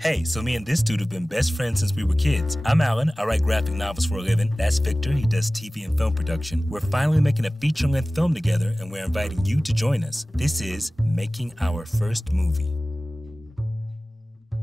Hey, so me and this dude have been best friends since we were kids. I'm Alan. I write graphic novels for a living. That's Victor. He does TV and film production. We're finally making a feature length film together, and we're inviting you to join us. This is Making Our First Movie.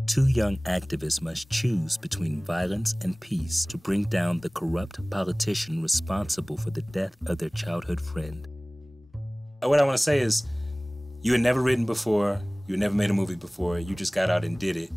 Two young activists must choose between violence and peace to bring down the corrupt politician responsible for the death of their childhood friend. Uh, what I want to say is, you had never written before, you had never made a movie before, you just got out and did it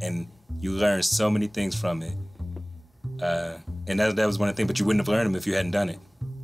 and you learn so many things from it. Uh, and that, that was one of the things, but you wouldn't have learned them if you hadn't done it.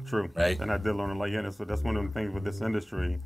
True. Right. And I did learn a lot. Yeah, so that's one of the things with this industry.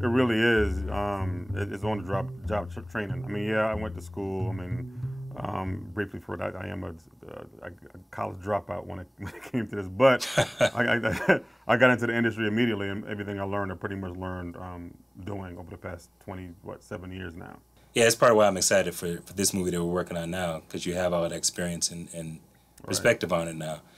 It really is. Um, it, it's on the job job training. I mean, yeah, I went to school. I mean, um, briefly for that, I am a, a, a, college dropout when it, when it came to this. But I, I, I, got into the industry immediately, and everything I learned, I pretty much learned um, doing over the past 20, what, seven years now yeah, that's part of why I'm excited for, for this movie that we're working on now because you have all that experience and, and perspective right. on it now.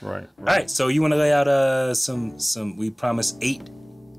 Right, right. All right. So you want to lay out uh, some some? We promise eight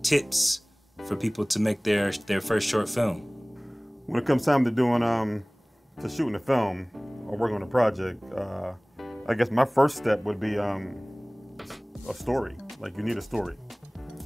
tips for people to make their their first short film. When it comes time to doing um to shooting a film or working on a project, uh, I guess my first step would be um a story. Like you need a story.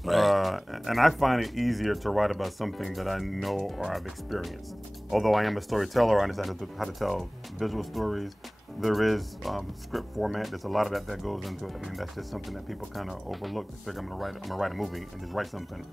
Right. Uh, and I find it easier to write about something that I know or I've experienced. Although I am a storyteller, I understand how to, how to tell visual stories. There is um, script format. There's a lot of that that goes into it. I mean, that's just something that people kind of overlook. They figure I'm gonna write, I'm gonna write a movie and just write something,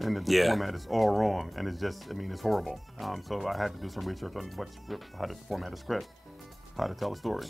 and the yeah. format is all wrong, and it's just, I mean, it's horrible. Um, so I had to do some research on what script, how to format a script, how to tell a story.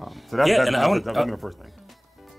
Um, so that's, yeah, that's, and that's, I want, that's, that's the first thing.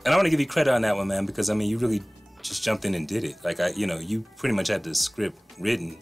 And I want to give you credit on that one, man, because I mean, you really just jumped in and did it. Like I, you know, you pretty much had the script written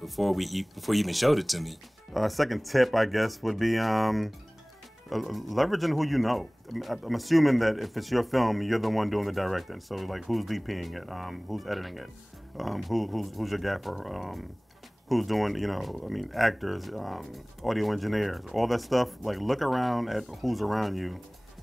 before we before you even showed it to me. Uh, second tip, I guess, would be um, uh, leveraging who you know. I'm assuming that if it's your film, you're the one doing the directing. So like, who's DPing it? Um, who's editing it? Um, who, who's, who's your gaffer? Um, who's doing, you know, I mean, actors, um, audio engineers, all that stuff. Like, look around at who's around you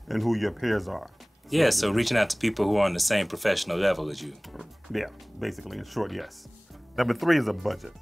and who your peers are. Yeah, so reaching out to people who are on the same professional level as you. Yeah, basically, in short, yes. Number three is a budget.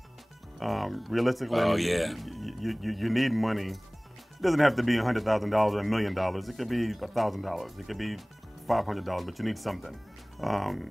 Um, realistically, oh, yeah. you, you, you need money. It doesn't have to be $100,000 or a million dollars. It could be $1,000. It could be $500, but you need something um,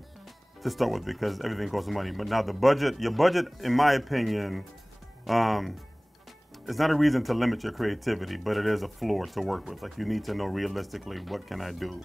to start with because everything costs money. But now the budget, your budget, in my opinion, um, it's not a reason to limit your creativity, but it is a floor to work with. Like you need to know realistically what can I do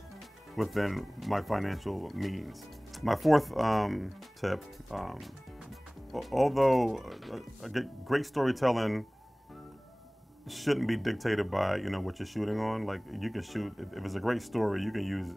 within my financial means. My fourth um, tip, um, although a, a great storytelling shouldn't be dictated by you know what you're shooting on. Like you can shoot if it's a great story, you can use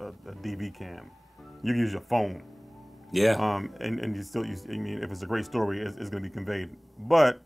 a, a DV cam. You can use your phone. Yeah. Um, and, and you still use, I mean, if it's a great story, it's, it's going to be conveyed. But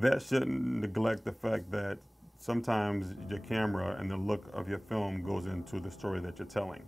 that shouldn't neglect the fact that sometimes your camera and the look of your film goes into the story that you're telling.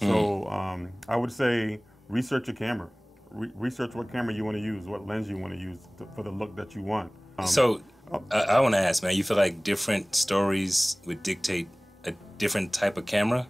Mm. So um, I would say research your camera. Re research what camera you want to use, what lens you want to use to, for the look that you want. Um, so uh, I, I want to ask, man, you feel like different stories would dictate a different type of camera?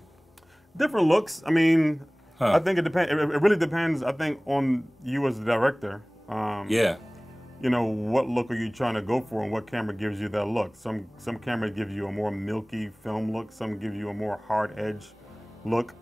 Different looks. I mean, huh. I think it depends. It, it, really depends. I think on you as the director. Um, yeah you know, what look are you trying to go for and what camera gives you that look. Some some camera gives you a more milky film look, some give you a more hard edge look.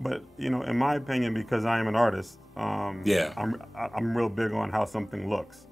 But you know, in my opinion, because I am an artist, um, yeah, I'm I'm real big on how something looks.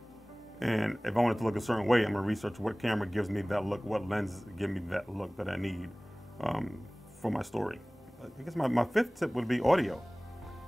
And if I want it to look a certain way, I'm gonna research what camera gives me that look, what lens give me that look that I need um, for my story. I guess my, my fifth tip would be audio.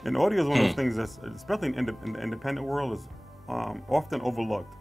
And audio is one of those hmm. things that's, especially in, in the independent world, is um, often overlooked.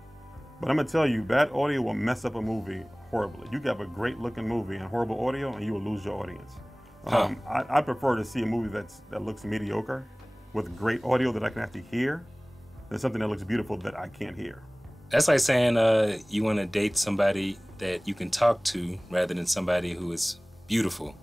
But I'm gonna tell you, bad audio will mess up a movie horribly. You can have a great looking movie and horrible audio, and you will lose your audience. Huh. Um, I, I, prefer to see a movie that's that looks mediocre with great audio that I can actually hear than something that looks beautiful that I can't hear. That's like saying uh, you want to date somebody that you can talk to rather than somebody who is beautiful.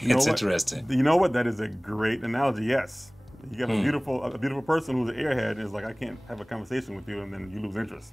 You it's interesting. You know what? That is a great analogy. Yes. You have hmm. a beautiful a beautiful person who's an airhead and is like, I can't have a conversation with you, and then you lose interest.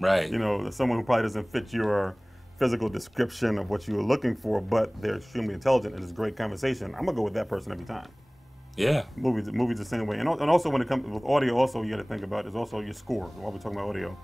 Right. You know, someone who probably doesn't fit your physical description of what you were looking for, but they're extremely intelligent and it's a great conversation. I'm gonna go with that person every time. Yeah. Movies, movies the same way, and, and also when it comes with audio, also you got to think about is also your score. While we're talking about audio,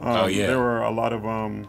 um, oh yeah. There are a lot of um,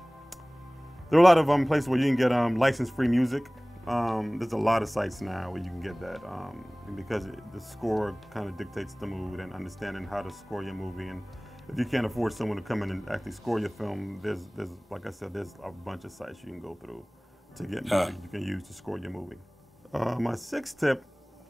there are a lot of um, places where you can get um, license-free music. Um, there's a lot of sites now where you can get that um, because the score kind of dictates the mood and understanding how to score your movie. And if you can't afford someone to come in and actually score your film, there's, there's like I said, there's a bunch of sites you can go through to get Huh. you can use to score your movie. Uh, my sixth tip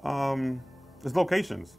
um, is locations.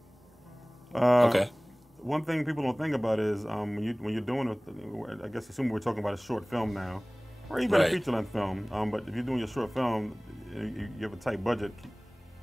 Uh, Okay. One thing people don't think about is um, when you when you're doing a, I guess assume we're talking about a short film now, or even Right. a feature length film. Um, but if you're doing your short film, you, have a tight budget.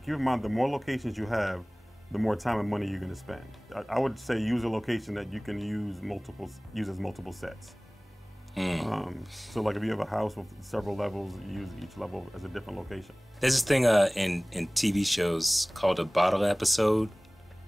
Keep, in mind the more locations you have, the more time and money you're going to spend. I, I would say use a location that you can use multiple use as multiple sets. Um, so like if you have a house with several levels, use each level as a different location. There's this thing uh, in in TV shows called a bottle episode,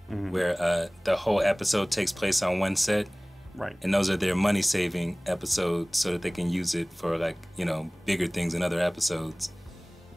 where uh, the whole episode takes place on one set, Right. and those are their money saving episodes, so that they can use it for like you know bigger things in other episodes.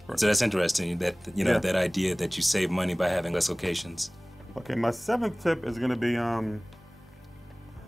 Right. So that's interesting. That you know Yeah. that idea that you save money by having less locations. Okay, my seventh tip is going to be um,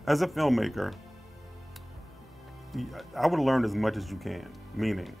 as a filmmaker, I would learn as much as you can. Meaning,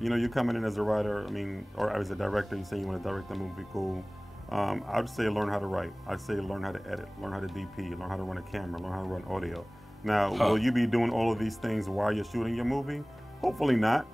you know, you're coming in as a writer, I mean, or as a director, you say you want to direct a movie, cool. Um, I'd say learn how to write. I'd say learn how to edit, learn how to DP, learn how to run a camera, learn how to run audio. Now, Huh. will you be doing all of these things while you're shooting your movie? Hopefully not.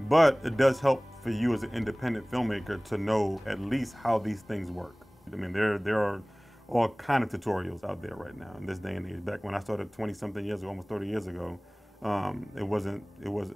But it does help for you as an independent filmmaker to know at least how these things work. I mean, there there are all kind of tutorials out there right now in this day and age. Back when I started 20 something years ago, almost 30 years ago, um, it wasn't it was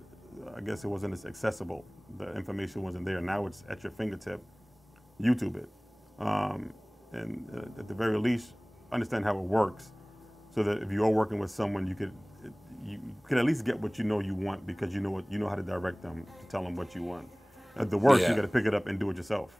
I guess it wasn't as accessible. The information wasn't there. Now it's at your fingertip. YouTube it, um, and uh, at the very least, understand how it works, so that if you are working with someone, you could you can at least get what you know you want because you know what you know how to direct them to tell them what you want. At the worst, Yeah. you got to pick it up and do it yourself.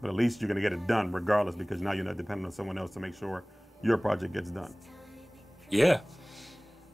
But at least you're gonna get it done regardless because now you're not dependent on someone else to make sure your project gets done. Yeah,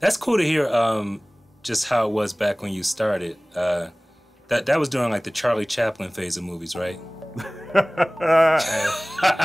that's cool to hear. Um, just how it was back when you started. Uh, that that was during like the Charlie Chaplin phase of movies, right?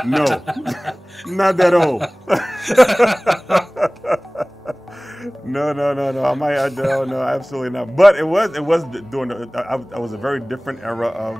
No, not that old. no, no, no, no. I might, I, no, no, absolutely not. But it was, it was during. The, I, I was a very different era of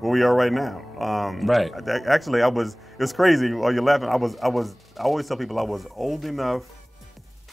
where we are right now. Um, Right. Actually, I was. It was crazy. While you're laughing, I was, I was. I always tell people I was old enough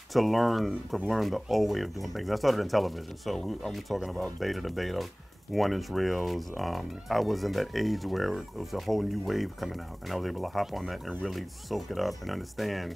to learn to learn the old way of doing things. I started in television, so we, I'm talking about beta to beta, one inch reels. Um, I was in that age where it was a whole new wave coming out, and I was able to hop on that and really soak it up and understand.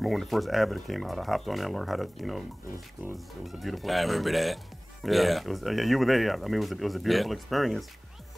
Remember when the first Avid came out, I hopped on there and learned how to, you know, it was it was it was a beautiful. I remember that. Yeah, Yeah. it was. Yeah, you were there. Yeah, I mean, it was a, it was a beautiful Yeah. experience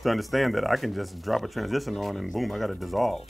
to understand that I can just drop a transition on and boom, I got to dissolve.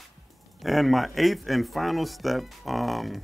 And my eighth and final step um,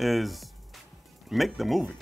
is make the movie.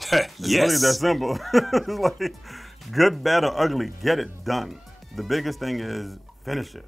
It's really that simple. it's like good, bad, or ugly, get it done. The biggest thing is finish it.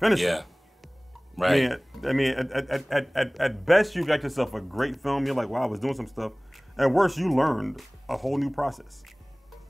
Finish it. Yeah. it. I Right. mean, I mean, at, at, at, at, at best, you got yourself a great film. You're like, wow, I was doing some stuff. At worst, you learned a whole new process.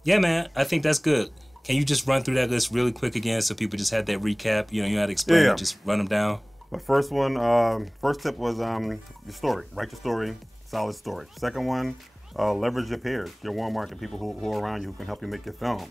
Yeah, man. I think that's good. Can you just run through that list really quick again so people just had that recap? You know, you know how to explain Yeah. it. Just run them down. The first one, um, first tip was um, your story. Write your story, solid story. Second one, uh, leverage your peers, your warm market, people who, who are around you who can help you make your film.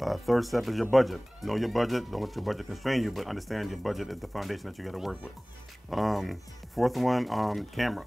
Uh, third step is your budget. Know your budget. Don't let your budget constrain you, but understand your budget is the foundation that you got to work with. Um, fourth one, um, camera.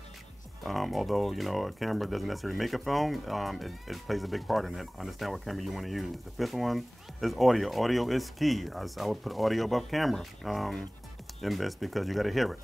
Um, although you know a camera doesn't necessarily make a film, um, it, it plays a big part in it. Understand what camera you want to use. The fifth one is audio. Audio is key. I would put audio above camera um, in this because you got to hear it.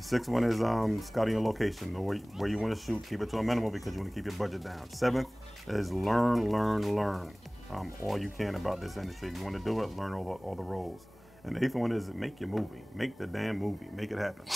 The sixth one is um, scouting your location, where, where you want to shoot, keep it to a minimum because you want to keep your budget down. Seventh is learn, learn, learn um, all you can about this industry. If you want to do it, learn all the, all the roles. And the eighth one is make your movie, make the damn movie, make it happen.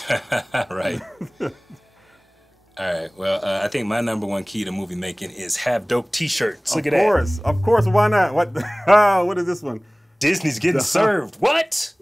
right. All right. Well, uh, I think my number one key to movie making is have dope T-shirts. Look of at that. Of course, of course, why not? What? what is this one? Disney's getting served. What?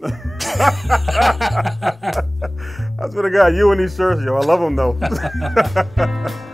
I swear to God, you and these shirts, yo, I love them though.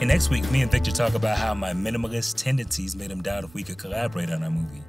And next week, me and Victor talk about how my minimalist tendencies made him doubt if we could collaborate on our movie.